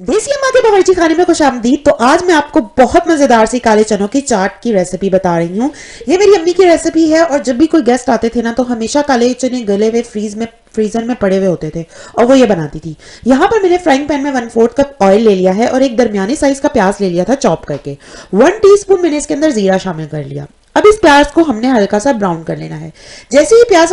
देसी के बावर्ची खाने में खुश आमदीद। तो आज मैं आपको बहुत मज़ेदार सी काले चनों की चाट की रेसिपी बता रही हूँ। ये मेरी अम्मी की रेसिपी है और जब भी कोई गेस्ट आते थे ना तो हमेशा काले चने गले हुए फ्रीज में फ्रीजर में पड़े हुए होते थे। और वो ये बनाती थी। यहाँ पर मैंने फ्राइंग पैन में वन फोर्थ कप ऑयल ले लिया है और एक दरमियानी साइज़ का प्याज ले लिया था चॉप करके। वन टी मैंने इसके अंदर जीरा शामिल कर लिया। अब इस प्याज को हमने हल्का सा ब्राउन कर लेना है। जैसे ही प्याज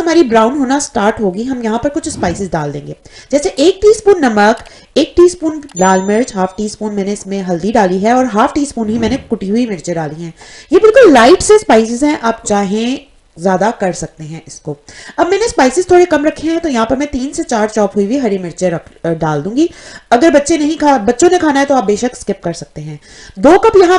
हमारी ब्राउन होना स्टार्ट होगी, हम यहाँ पर कुछ स्पाइसेस डाल देंगे। जैसे एक टीस्पून नमक, एक टीस्पून लाल मिर्च हाफ़ टी स्पून मैंने इसमें हल्दी डाली है और हाफ़ टी स्पून ही मैंने कुटी हुई मिर्चें डाली हैं। ये बिल्कुल लाइट से स्पाइसेस हैं, आप चाहें ज़्यादा कर सकते हैं इसको। अब मैंने स्पाइसेस थोड़े कम रखे हैं तो यहाँ पर मैं तीन से चार चॉप हुई हुई हरी मिर्चें डाल दूँगी। अगर बच्चे नहीं खा, बच्चों ने खाना है तो आप बेशक स्किप कर सकते हैं। दो कप यहाँ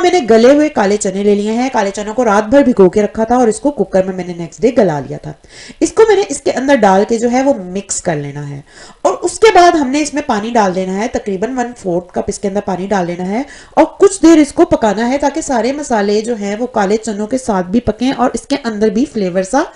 मैंने गले हुए काले चने ले लिए हैं। काले चनों को रात भर भिगो के रखा था और इसको कुकर में मैंने नेक्स्ट डे गला लिया था। इसको मैंने इसके अंदर डाल के जो है वो मिक्स कर लेना है। और उसके बाद हमने इसमें पानी डाल देना है, तकरीबन वन फोर्थ कप इसके अंदर पानी डाल लेना है और कुछ देर इसको पकाना है ताकि सारे मसाले जो हैं वो काले चनों के साथ भी पकें और इसके अंदर भी फ्लेवर फ्लेवर सा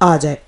आ जाए।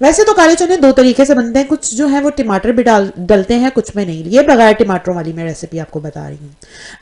वैसे तो काले चने दो तरीके से बनते हैं। कुछ जो है वो टमाटर भी डाल, डलते हैं, कुछ में नहीं। ये बगैर टमाटरों वाली मैं रेसिपी आपको बता रही हूँ।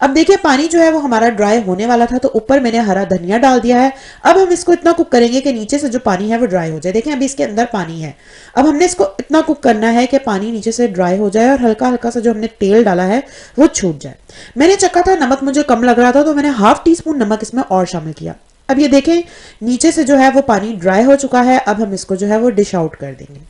अब देखिए, पानी जो है वो हमारा ड्राई होने वाला था तो ऊपर मैंने हरा धनिया डाल दिया है। अब हम इसको इतना कुक करेंगे कि नीचे से जो पानी है वो ड्राई हो जाए। देखें अभी इसके अंदर पानी है। अब हमने इसको इतना कुक करना है कि पानी नीचे से ड्राई हो जाए और हल्का हल्का सा जो हमने तेल डाला है, वो छूट जाए। मैंने चखा था, नमक मुझे कम लग रहा था तो मैंने हाफ़ टी स्पून नमक इसमें और शामिल किया। अब ये देखें, नीचे से जो है वो पानी ड्राई हो चुका है, अब हम इसको जो है वो डिश आउट कर देंगे।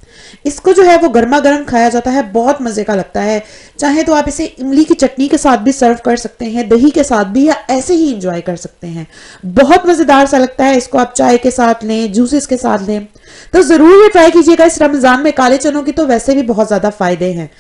इसको जो है वो गर्मा गर्म खाया जाता है, बहुत मज़े का लगता है। चाहे तो आप इसे इमली की चटनी के साथ भी सर्व कर सकते हैं, दही के साथ भी, या ऐसे ही इंजॉय कर सकते हैं। बहुत मज़ेदार सा लगता है, इसको आप चाय के साथ लें जूसेस के साथ लें। तो ज़रूर ये ट्राई कीजिएगा, इस रमज़ान में काले चनों की तो वैसे भी बहुत ज़्यादा फ़ायदे हैं।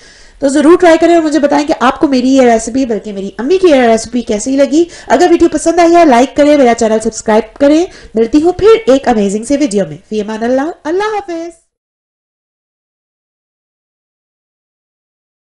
तो ज़रूर ट्राई करें और मुझे बताएँ कि आपको मेरी ये रेसिपी बल्कि मेरी अम्मी की ये रेसिपी कैसी लगी। अगर वीडियो पसंद आई है लाइक करें, मेरा चैनल सब्सक्राइब करें। मिलती हूँ फिर एक अमेजिंग से वीडियो में। फीमान अल्लाह अल्लाह हाफिज़।